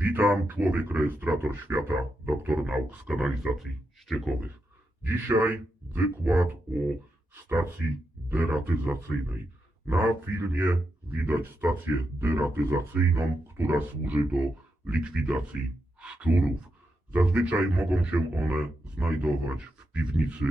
Witam, człowiek rejestrator świata, doktor nauk z kanalizacji ściekowych. Dzisiaj wykład o stacji deratyzacyjnej. Na filmie widać stację deratyzacyjną, która służy do likwidacji szczurów. Zazwyczaj mogą się one znajdować w piwnicy,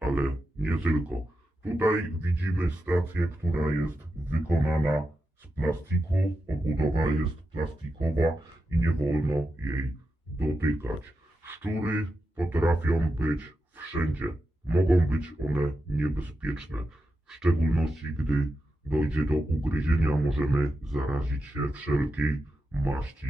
ale nie tylko. Tutaj widzimy stację, która jest wykonana z plastiku, obudowa jest plastikowa i nie wolno jej dotykać. Szczury potrafią być wszędzie. Mogą być one niebezpieczne. W szczególności gdy dojdzie do ugryzienia, możemy zarazić się wszelkiej maści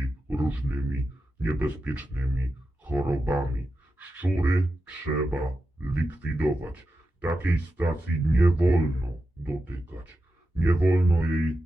różnymi niebezpiecznymi chorobami. Szczury trzeba likwidować. Takiej stacji nie wolno dotykać. Nie wolno jej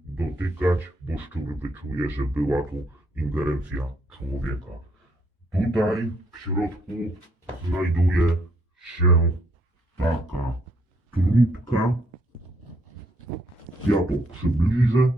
bo szczur wyczuje, że była tu ingerencja człowieka. Tutaj w środku znajduje się taka trudka. Ja to przybliżę.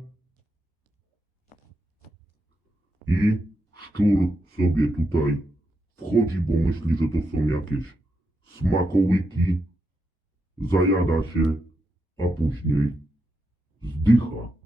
I szczur sobie tutaj wchodzi, bo myśli, że to są jakieś smakołyki. Zajada się, a później zdycha.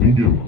I nie ma.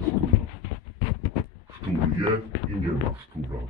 Szczur je i nie ma szczura.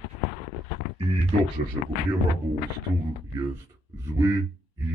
I dobrze, że go nie ma, bo szczur jest zły i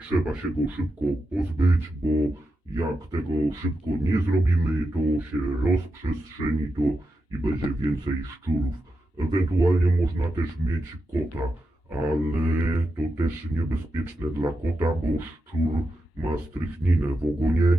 trzeba się go szybko pozbyć, bo jak tego szybko nie zrobimy, to się rozprzestrzeni to i będzie więcej szczurów. Ewentualnie można też mieć kota, ale to też niebezpieczne dla kota, bo szczur ma strychninę w ogonie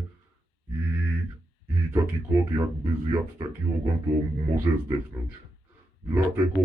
i, i taki kot jakby zjadł taki ogon, to może zdechnąć. Dlatego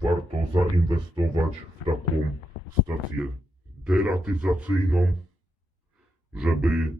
warto zainwestować w taką stację deratyzacyjną, żeby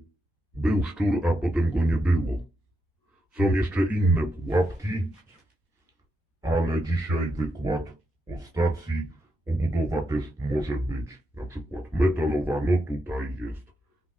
był szczur, a potem go nie było. Są jeszcze inne pułapki, ale dzisiaj wykład o stacji. Obudowa też może być na przykład metalowa, no tutaj jest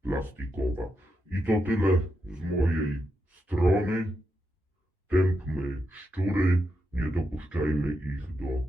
plastikowa. I to tyle z mojej strony. Tępmy szczury, nie dopuszczajmy ich do,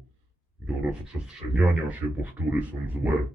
do rozprzestrzeniania się, bo szczury są złe.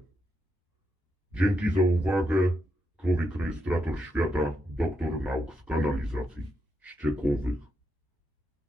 Dzięki za uwagę. Człowiek rejestrator świata, doktor nauk z kanalizacji ściekowych.